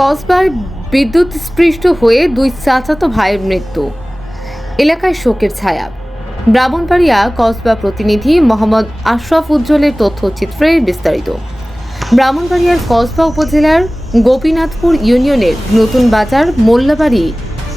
কসবায় বিদ্যুৎ স্পৃষ্ট হয়ে দুই চাচাতো ভাইয়ের মৃত্যু। এলাকায় শোকের ছায়া। ব্রাহ্মণবাড়িয়া কসবা প্রতিনিধি মোহাম্মদ আশরাফ উজ্জ্বলের তথ্যচিত্রে বিস্তারিত। ব্রাহ্মণবাড়িয়ার কসবা উপজেলার গোপীনাথপুর ইউনিয়নের নতুন বাজার মোল্লাবাড়ি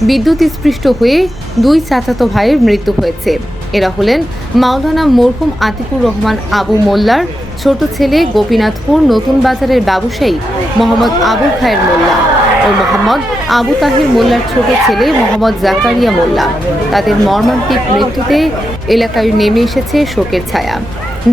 বিদ্যুৎ স্পৃষ্ট হয়ে দুই চাচাতো ভাইয়ের মৃত্যু হয়েছে। এরা হলেন মাওলানা মরহুম আতিকুর রহমান আবু মোল্লার ছোট ছেলে গোপীনাথপুর নতুন বাজারের ব্যবসায়ী মোহাম্মদ আবুল খায়ের মোল্লা ও মোহাম্মদ আবু তাহির মোল্লার ছোট ছেলে মোহাম্মদ জাকারিয়া মোল্লা। তাদের মর্মান্তিক মৃত্যুতে এলাকায় নেমে এসেছে শোকের ছায়া।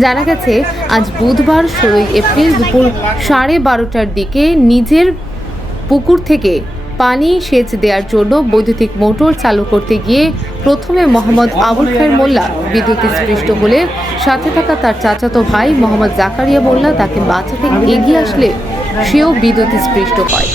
জানা গেছে, আজ বুধবার ষোলোই এপ্রিল দুপুর সাড়ে বারোটার দিকে নিজের পুকুর থেকে পানি সেচ দেওয়ার জন্য বৈদ্যুতিক মোটর চালু করতে গিয়ে প্রথমে মোহাম্মদ আবুল খায়ের মোল্লা বিদ্যুৎ স্পৃষ্ট হলে সাথে থাকা তার চাচাতো ভাই মোহাম্মদ জাকারিয়া মোল্লা তাকে বাঁচাতে এগিয়ে আসলে সেও বিদ্যুৎ স্পৃষ্ট হয়।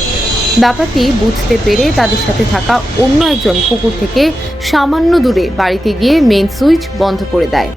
ব্যাপারটি বুঝতে পেরে তাদের সাথে থাকা অন্য একজন পুকুর থেকে সামান্য দূরে বাড়িতে গিয়ে মেন সুইচ বন্ধ করে দেয়।